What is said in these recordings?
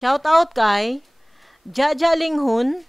Shout out kay Jaja Linghun,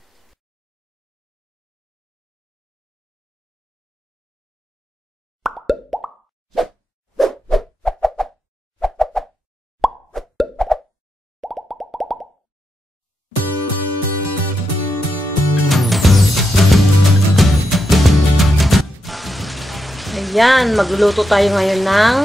Ayan, magluluto tayo ngayon ng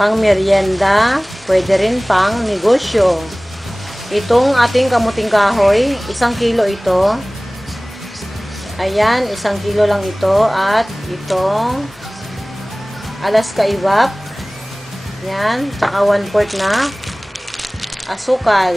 pang merienda, pwede rin pang negosyo. Itong ating kamuting kahoy, isang kilo ito. Ayan, isang kilo lang ito. At itong Alaska Iwap. Yan, tsaka 1 quart na asukal.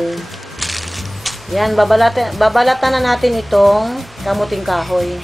Yan, babalatan, babalatan na natin itong kamuting kahoy.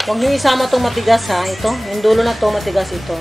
Huwag niyo isama itong matigas ha. Ito, yung dulo na to matigas ito.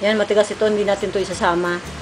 Yan, matigas ito. Hindi natin to isasama.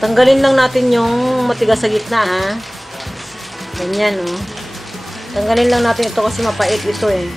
Tanggalin lang natin yung matigas sa gitna ha. Ganyan oh. Tanggalin lang natin ito kasi mapait ito eh.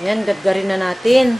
Yan, gadgarin na natin.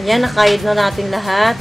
Ayan, nakayod na natin lahat.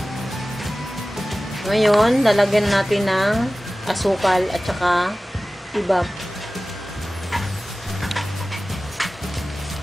Ngayon, lalagyan natin ng asukal at saka ibab.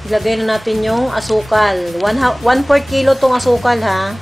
Ilagay na natin yung asukal. 1 4 kilo tong asukal ha.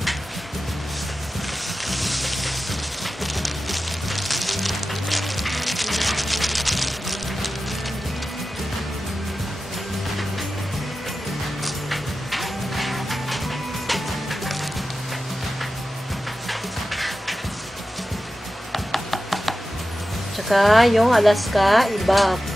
Tsaka yung Alaska ibab.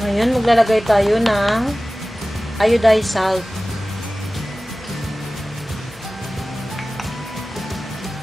Ngayon, maglalagay tayo ng iodized salt.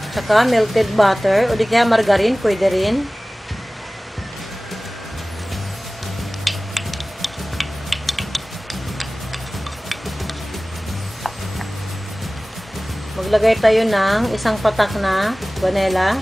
Tsaka melted butter o di kaya margarine, pwede rin. Maglagay tayo ng isang patak na vanilla.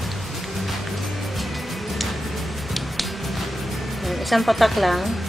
Isang patak lang.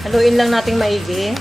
Haluin lang nating maigi.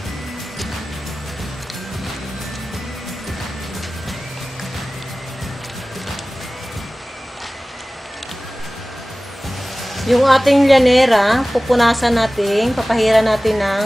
Yung ating llanera, pupunasan natin, papahira natin ng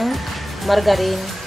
margarine.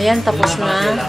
Ayan, tapos na.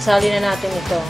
Sali na natin ito.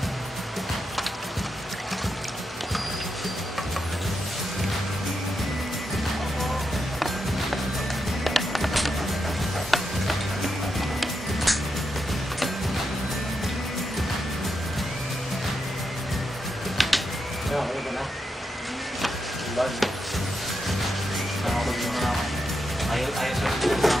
Ayaw, ayaw sa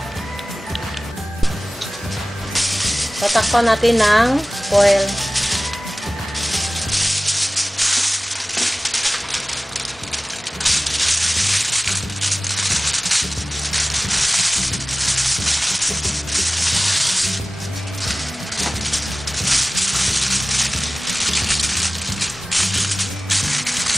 Tatakpan natin ng foil.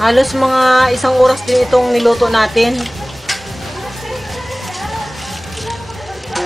Halos mga isang oras din itong niluto natin.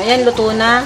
Ayan, luto na.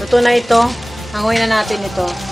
Luto na ito. Hangoy na natin ito.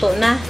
Luto na.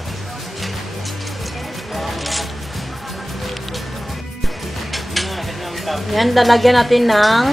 Yan, lalagyan natin ng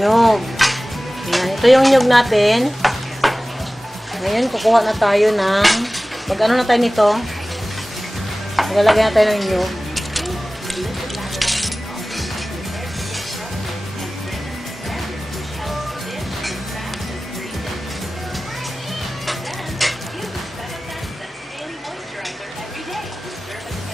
nyog. Yan, ito yung nyog natin. Ngayon, kukuha na tayo ng, mag ano na tayo nito? Maglalagyan na tayo ng nyog.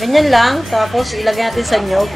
Ganyan lang, tapos ilagay natin sa nyog.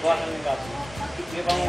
Buwan ng gabi. Hindi ba mo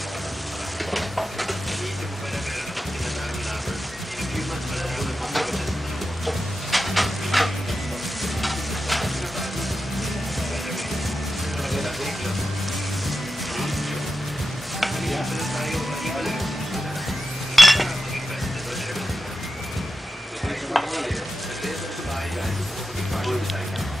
lose that.